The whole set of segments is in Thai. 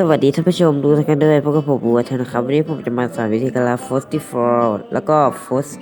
สวัสดีท่านผู้ชมดูทักกันด้วยพวกกับผมบัวเทนะครับ วันนี้ผมจะมาสอนวิธีการรับ Frosty For แล้วก็ Frost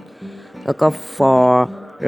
แล้วก็ For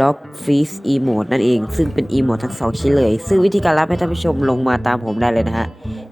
Lock Freeze Emote นั่นเอง ซึ่งเป็น Emote ทั้งสองชิ้นเลย ซึ่งวิธีการรับให้ท่านผู้ชมลงมาตามผมได้เลยนะฮะ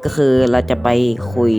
ก็คือเราจะไปคุย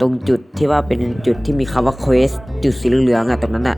ตรงจุดที่ว่าเป็นจุดที่มีคำว่า Quest จุดสีเหลืองๆอะตรงนั้นอะ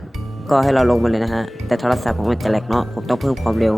ก็ให้เราลงมาเลยนะฮะ แต่โทรศัพท์ผมมันจะแหลกเนาะผมต้องเพิ่มความเร็ว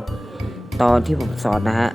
ตอนที่ผมสอนนะฮะ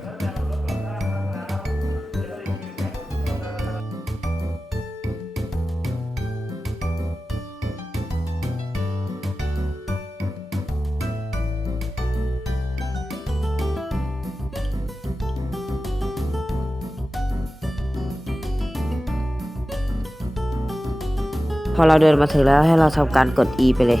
พอเราเดินมาถึงแล้วให้เราทำการกด E ไปเลย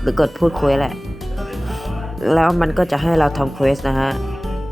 หรือกดพูดคุยแหละ แล้วมันก็จะให้เราทำเควสนะฮะ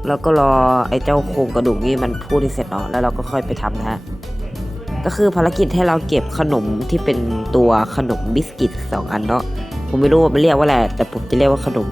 แล้วก็รอไอ้เจ้าโครงกระดูกนี่มันพูดที่เสร็จเนาะแล้วเราก็ค่อยไปทำนะฮะก็คือภารกิจให้เราเก็บขนมที่เป็นตัวขนมบิสกิตสองอันเนาะผมไม่รู้ว่ามันเรียกว่าอะไรแต่ผมจะเรียกว่าขนม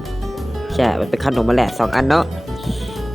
ใช่มันเป็นขนมมาแหละสองอันเนาะ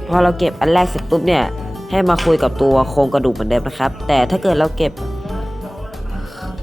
พอเราเก็บอันแรกเสร็จปุ๊บเนี่ยให้มาคุยกับตัวโครงกระดูกเหมือนเดิมนะครับ แต่ถ้าเกิดเราเก็บ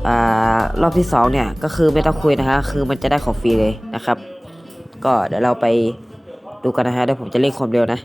อ่ารอบที่สองเนี่ยก็คือไม่ต้องคุยนะฮะคือมันจะได้ของฟรีเลยนะครับ ก็เดี๋ยวเราไปดูกันนะฮะเดี๋ยวผมจะเร่งความเร็วนะ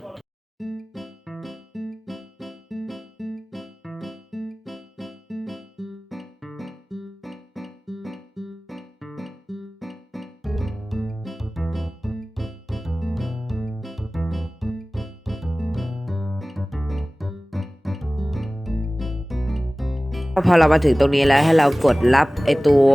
พอเรามาถึงตรงนี้แล้วให้เรากดรับไอตัว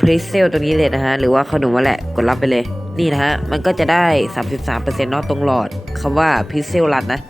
พริเซลตรงนี้เลยนะฮะ หรือว่าขนมว่าแหละกดรับไปเลย นี่นะฮะ มันก็จะได้ 33%เนาะตรงหลอดคำว่าพริเซลรันนะ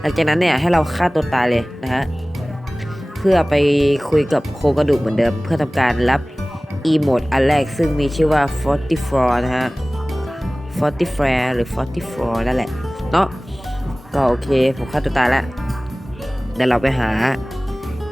หลังจากนั้นเนี่ยให้เราฆ่าตัวตายเลยนะฮะ เพื่อไปคุยกับโครกระดูกเหมือนเดิม เพื่อทำการรับอีโมดอันแรกซึ่งมีชื่อว่า 44 นะฮะ 44 หรือ 44 นั่นแหละ เนาะก็โอเค ผมฆ่าตัวตายแล้วเดี๋ยวเราไปหา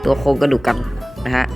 ตัวโครงกระดูกกันนะฮะ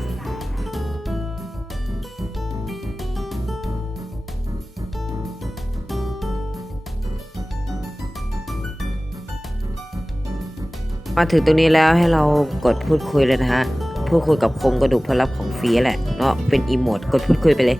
มาถึงตรงนี้แล้วให้เรากดพูดคุยเลยนะฮะ พูดคุยกับโครงกระดูกเพื่อรับของฟรีแหละเนาะเป็นอีโมดกดพูดคุยไปเลย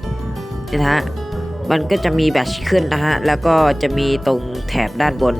นี่นะฮะ มันก็จะมีแบตขึ้นนะฮะ แล้วก็จะมีตรงแถบด้านบน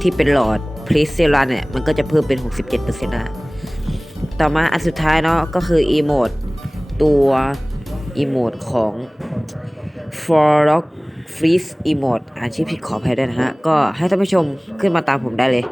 ที่เป็นหลอดพรีเซรันเนี่ย มันก็จะเพิ่มเป็น 67%นะ ต่อมาอันสุดท้ายเนาะก็คืออีโมดตัวอีโมดของ for o c k freeze emote อ่านชื่อผิดขออภัยด้วยนะฮะ ก็ให้ท่านผู้ชมขึ้นมาตามผมได้เลย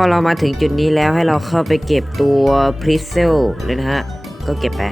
อเรามาถึงจุดนี้แล้วให้เราเข้าไปเก็บตัวพริเซลเลยนะฮะ ก็เก็บไป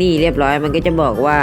นี่เรียบร้อยมันก็จะบอกว่า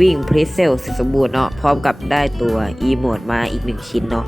วิ่งพริเซลเสร็จสมบูรณ์เนาะพร้อมกับได้ตัวอีโมดมาอีกหนึ่งชิ้นเนาะ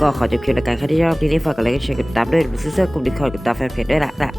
ก็ขอจบคลิปในการใครที่ชอบคลิปนี้ฝากกดไลค์กดแชร์กดติดตามด้วยหรือซื้อเสื้อกลุ่มดิคอร์ดกดติดตามแฟนเพจด้วยละละ